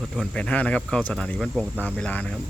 รถด่วนแปดห้านะครับ เข้าสถานีบ้านโป่งตามเวลานะครับ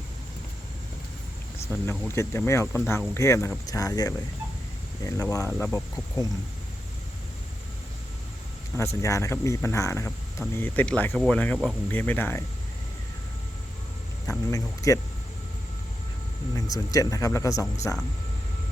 ส่วนหนึ่งหกเจ็ดยังไม่ออกต้นทางกรุงเทพนะครับช้าเยอะเลย เห็นแล้วว่าระบบควบคุมสัญญาณนะครับ มีปัญหานะครับ ตอนนี้ติดหลายขบวนแล้วครับออกกรุงเทพไม่ได้ ทั้งหนึ่งหกเจ็ดหนึ่งศูนย์เจ็ดนะครับ แล้วก็สองสาม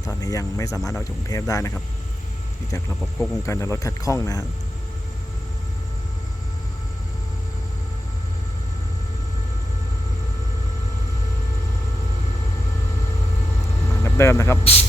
ตอนนี้ยังไม่สามารถออกจากรุงเทพได้นะครับนื่จากระบบควบคุมการเดินรถขัดข้องนะครับ มา เดิมนะครับ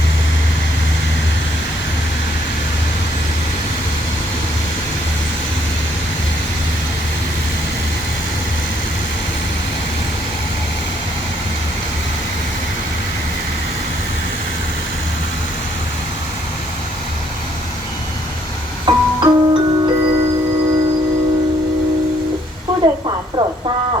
ผู้ โดยสารโปรดทราบ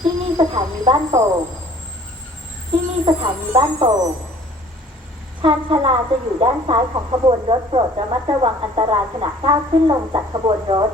ที่นี่สถานีบ้านโป่งที่นี่สถานีบ้านโป่งชานชาลาจะอยู่ด้านซ้ายของขบวนรถโปรดระมัดระวังอันตรายขณะก้าวขึ้นลงจากขบวนรถ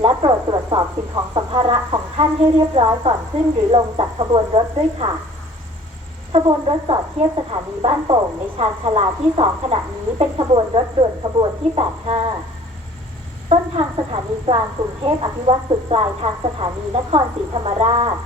และโปรดตรวจสอบสิ่งของสัมภาระของท่านให้เรียบร้อยก่อนขึ้นหรือลงจากขบวนรถด้วยค่ะ ขบวนรถจอดเทียบสถานีบ้านโป่งในชานชาลาที่สองขณะนี้เป็นขบวนรถด่วนขบวนที่ 85 ต้นทางสถานีกลางกรุงเทพอภิวัตสุดปลายทางสถานีนครศรีธรรมราช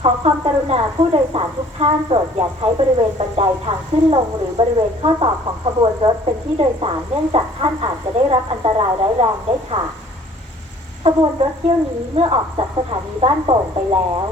ขอความกรุณาผู้โดยสารทุกท่านโปรดอย่าใช้บริเวณบันไดทางขึ้นลง หรือบริเวณข้อต่อของขบวนรถเป็นที่โดยสารเนื่องจากท่านอาจจะได้รับอันตรายร้ายแรงได้ค่ะ ขบวนรถเที่ยวนี้เมื่อออกจากสถานีบ้านโป่งไปแล้ว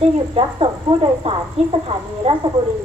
จะหยุดรับส่งผู้โดยสารที่สถานีราชบุรี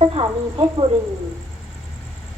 สถานีเพชรบุรี